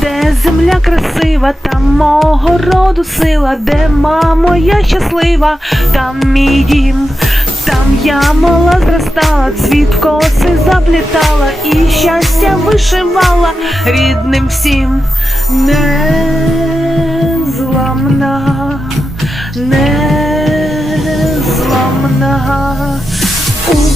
де земля красива, там мого роду сила, де мамо я щаслива, там мій дім, там я мала зростала, цвіт коси заплітала і щастя вишивала рідним всім. Незламна,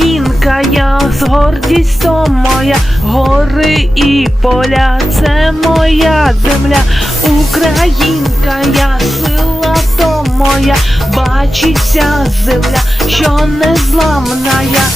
Українка, я з гордістю моя, гори і поля, це моя земля, Українка, я сила то моя, бачиться земля, що незламна я.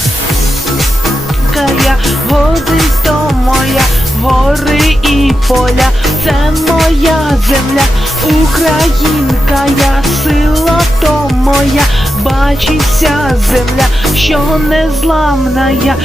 Кая, гордістю моя, гори і поля, це моя земля, Українка, я сила то моя, бачиться земля, що незламна я.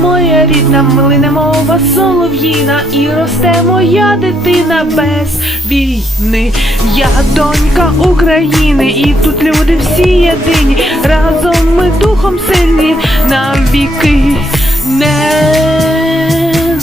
Моя рідна, млине мова солов'їна, і росте моя дитина без війни. Я донька України, і тут люди всі єдині. Разом ми духом сильні навіки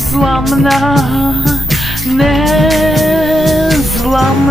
незламна, незламна.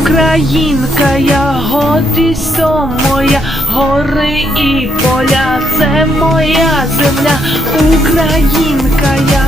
Українка, я гордість моя, гори і поля, це моя земля, Українка, я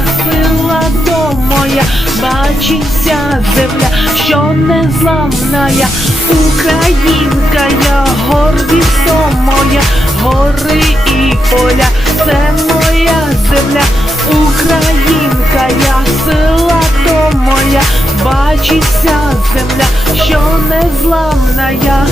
бачиться земля, що незламна. Я, Українка, я гордість моя, гори і поля, це моя земля, Українка, я сила то моя, бачиться земля, що незламна. я.